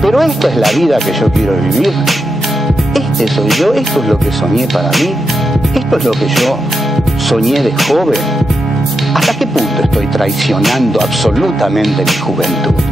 pero esta es la vida que yo quiero vivir. Este soy yo, esto es lo que soñé para mí, esto es lo que yo soñé de joven. ¿Hasta qué punto estoy traicionando absolutamente mi juventud?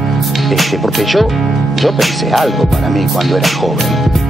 Este, porque yo, yo pensé algo para mí cuando era joven.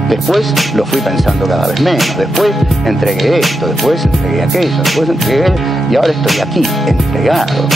Después lo fui pensando cada vez menos. Después entregué esto, después entregué aquello, después entregué y ahora estoy aquí, entregado,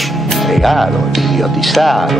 idiotizado,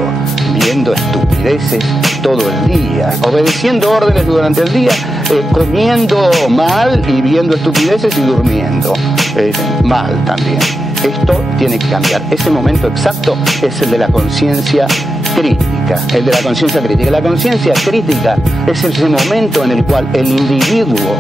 viendo estupideces todo el día, obedeciendo órdenes durante el día, eh, comiendo mal y viendo estupideces y durmiendo eh, mal también. Esto tiene que cambiar. Ese momento exacto es el de la conciencia crítica, el de la conciencia crítica. La conciencia crítica es ese momento en el cual el individuo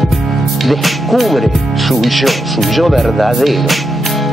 descubre su yo, su yo verdadero,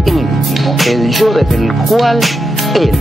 íntimo, el yo desde el cual él,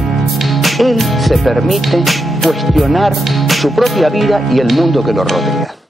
él se permite cuestionar su propia vida y el mundo que lo rodea.